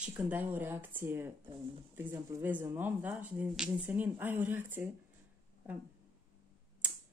Și când ai o reacție, um, de exemplu, vezi un om, da, și din, din senin ai o reacție um,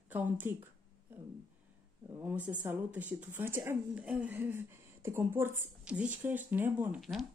ca un tic. Um, omul se salută și tu faci, te comporți, zici că ești nebun, da?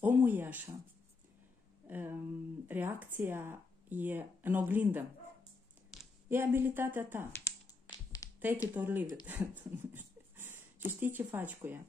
Omul e așa. Reacția e în oglindă. E abilitatea ta. Take it or leave it. și știi ce faci cu ea.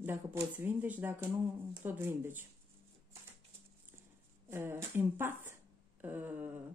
Dacă poți vindeci, dacă nu, tot vindeci. Uh, empat. Uh,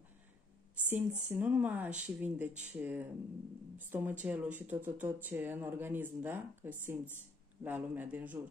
simți nu numai și vindeci uh, stomacelul și tot, tot, tot ce în organism, da? Că simți la lumea din jur.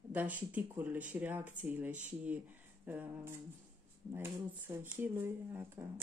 Dar și ticurile și reacțiile și uh, ai vrut să hilui, ea ca,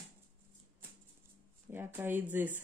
ea ca ai zis.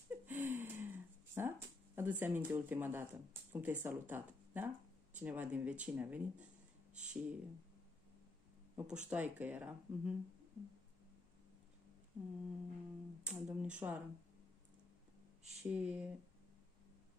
da? Adu-ți aminte ultima dată cum te-ai salutat, da? Cineva din vecine a venit și o puștoaică era. Uh-huh. Mm, domnișoară. Și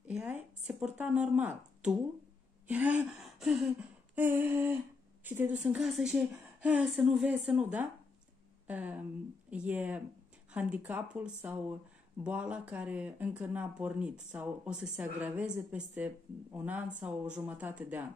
ea se purta normal. Tu erai și te-ai dus în casă și să nu vezi, să nu, da? E handicapul sau boala care încă n-a pornit sau o să se agraveze peste un an sau o jumătate de an.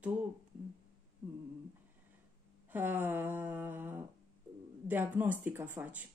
Tu diagnostica faci.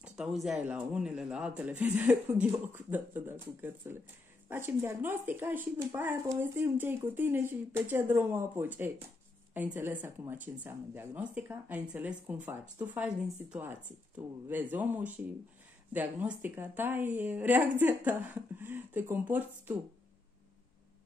Tot auzeai la unele, la altele, vedeai cu ghiocul, da, da, da, cu cărțile. Facem diagnostica și după aia povestim ce cu tine și pe ce drum apuci. Ei, ai înțeles acum ce înseamnă diagnostica, ai înțeles cum faci. Tu faci din situații. Tu vezi omul și diagnostica ta e reacția ta. Te comporți tu.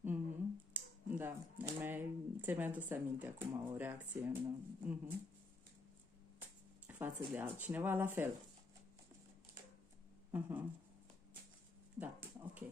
Mm-hmm. Da, mai, ți-ai mai adus aminte acum o reacție în... Mm-hmm. față de altcineva, la fel. Uh-huh. Da, ok.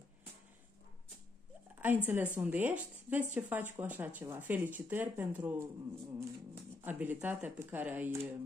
Ai înțeles unde ești, vezi ce faci cu așa ceva. Felicitări pentru mm, abilitatea pe care ai uh,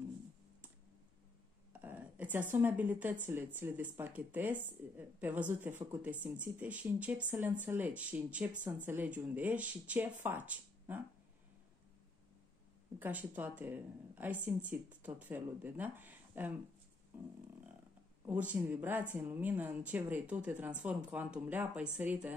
îți asumi abilitățile, ți le despachetezi, pe văzute, făcute, simțite și începi să le înțelegi și începi să înțelegi unde ești și ce faci. Da? Ca și toate, ai simțit tot felul de, da? Um, urci în vibrație, în lumină, în ce vrei tu, te transformi quantum leap, ai sărit, uh,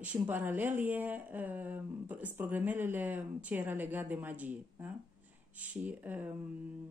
și în paralel e uh, programele ce era legat de magie. Da? Și um,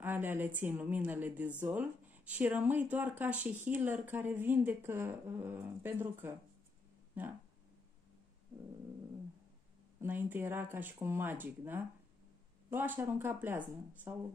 alea le ții în lumină, le dizolvi și rămâi doar ca și healer care vindecă uh, pentru că da? uh, înainte era ca și cum magic, da? Lua și arunca pleazmă sau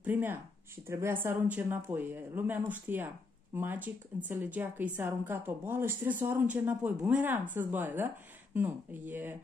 primea și trebuia să arunce înapoi. Lumea nu știa. Magic înțelegea că i s-a aruncat o boală și trebuie să o arunce înapoi. Bumerang să zboare, da? Nu. E,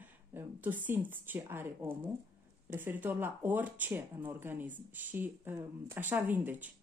tu simți ce are omul referitor la orice în organism și um, așa vindeci.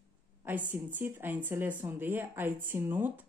Ai simțit, ai înțeles unde e, ai ținut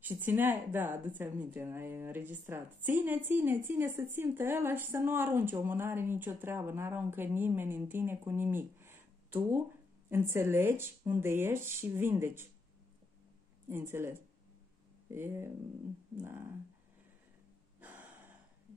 și ținea, da, adu-ți aminte, ai înregistrat. Ține, ține, ține să simtă ăla și să nu arunce. Omul nu are nicio treabă, nu aruncă nimeni în tine cu nimic tu înțelegi unde ești și vindeci. Înțeles? E, na.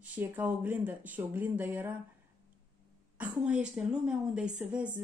Și e ca oglindă. Și oglinda era acum ești în lumea unde ai să vezi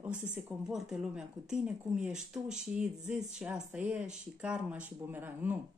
o să se comporte lumea cu tine, cum ești tu și zis și asta e și karma și bumerang. Nu.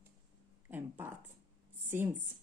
Empat. Simți.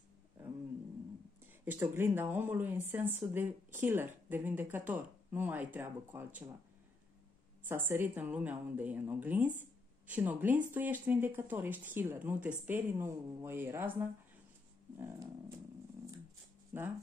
Ești oglinda omului în sensul de healer, de vindecător. Nu ai treabă cu altceva. S-a sărit în lumea unde e în oglinzi și în oglinzi tu ești vindecător, ești healer. Nu te sperii, nu o iei razna. Uh, da?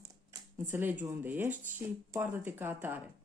Înțelegi unde ești și poartă-te ca atare.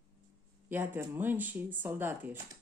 Ia-te în mâini și soldat ești.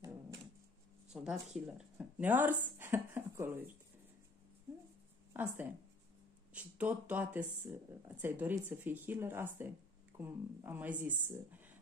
Uh, soldat healer. Neors? Acolo ești. Asta e. Și tot, toate, ți-ai dorit să fii healer, asta e cum am mai zis,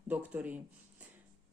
doctorii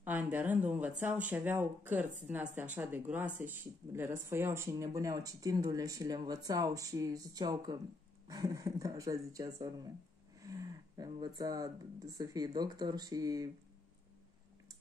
ani de rând învățau și aveau cărți din astea așa de groase și le răsfăiau și nebuneau citindu-le și le învățau și ziceau că, da, așa zicea sora mea, învăța să fie doctor și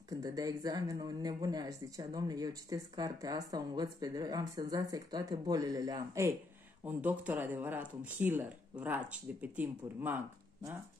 când dădea examenul, nebunea și zicea, domnule, eu citesc cartea asta, o învăț pe drept, am senzația că toate bolile le am. Ei, un doctor adevărat, un healer, vraci de pe timpuri, mag, da?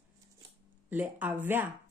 le avea.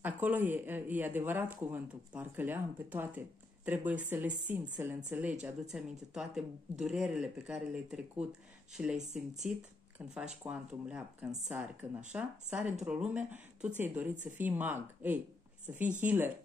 Acolo e, e adevărat cuvântul, parcă le am pe toate. Trebuie să le simți, să le înțelegi, aduți aminte toate durerile pe care le-ai trecut și le-ai simțit când faci quantum leap, când sari, când așa, sari într-o lume, tu ți-ai dorit să fii mag, ei, să fii healer.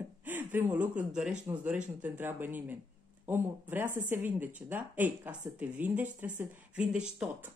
Primul lucru, dorești, nu-ți dorești, nu te întreabă nimeni. Omul vrea să se vindece, da? Ei, ca să te vindeci, trebuie să vindeci tot.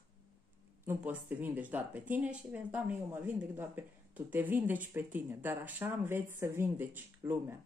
Nu poți să te vindeci doar pe tine și vezi, Doamne, eu mă vindec doar pe... Tu te vindeci pe tine, dar așa înveți să vindeci lumea.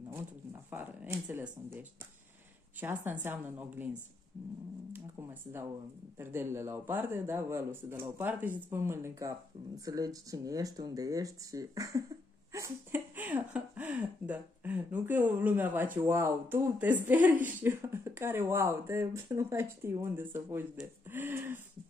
Înăuntru, din afară, ai înțeles unde ești. Și asta înseamnă în oglinză. Mm, acum se dau perdelele la o parte, da, vălul se dă la o parte și îți pun mâini în cap. Înțelegi cine ești, unde ești și... da. Nu că lumea face wow, tu te sperii și care wow, te, nu mai știi unde să fugi de,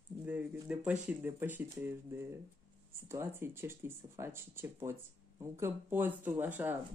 de, de pășit, de pășit ești de situații, ce știi să faci și ce poți. Nu că poți tu așa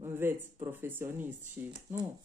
înveți profesionist și nu.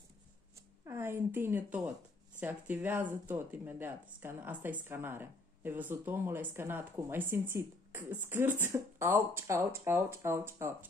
Ai în tine tot. Se activează tot imediat. Asta e scanarea. Ai văzut omul, ai scanat cum? Ai simțit scârt, auci, auci, auci, auci, auci.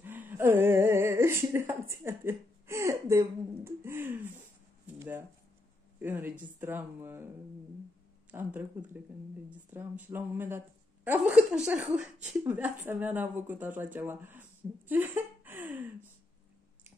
Și reacția de, de, da. Înregistram, am trecut, cred că înregistram și la un moment dat am făcut așa cu și viața mea n-a făcut așa ceva.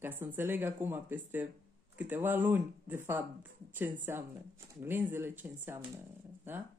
Ca să înțeleg acum peste câteva luni, de fapt, ce înseamnă glinzele, ce înseamnă, da?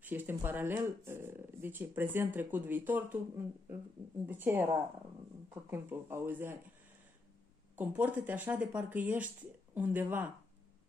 și ești în paralel, uh, deci prezent, trecut, viitor, tu de ce era tot timpul auzeai? Comportă-te așa de parcă ești undeva,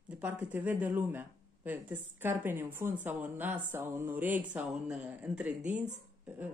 de parcă te vede lumea. Te scarpeni în fund sau în nas sau în urechi sau în, uh, între dinți, uh,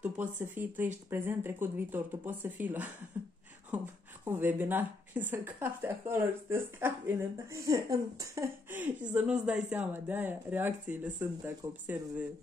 tu poți să fii, tu ești prezent, trecut, viitor, tu poți să fii la un webinar și să capte acolo și să te scapi în, în, și să nu-ți dai seama. De aia reacțiile sunt dacă observe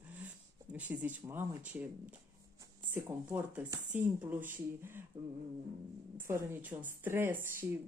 și zici, mamă, ce se comportă simplu și mm, fără niciun stres și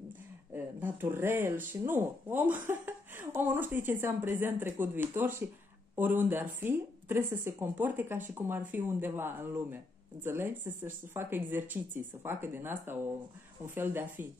naturel și nu. Om, omul nu știe ce înseamnă prezent, trecut, viitor și oriunde ar fi, trebuie să se comporte ca și cum ar fi undeva în lume. Înțelegi? Să, să, să facă exerciții, să facă din asta o, un fel de a fi.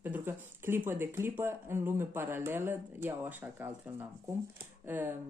Pentru că clipă de clipă, în lume paralelă, iau așa că altfel n-am cum, ehm,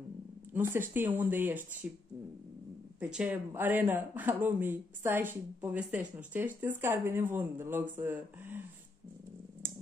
nu se știe unde ești și pe ce arenă a lumii stai și povestești, nu știi, și te scarpi în fund, în loc să,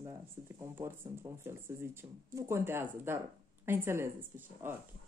da, să te comporți într-un fel, să zicem. Nu contează, dar ai înțeles despre ce. Ok.